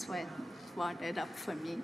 That's what brought it up for me.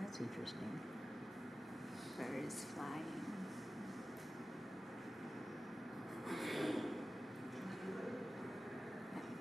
That's interesting. Birds flying.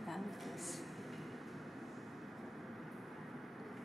I this.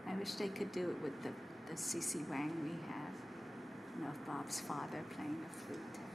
I wish they could do it with the, the CC Wang we have. You know, Bob's father playing the flute.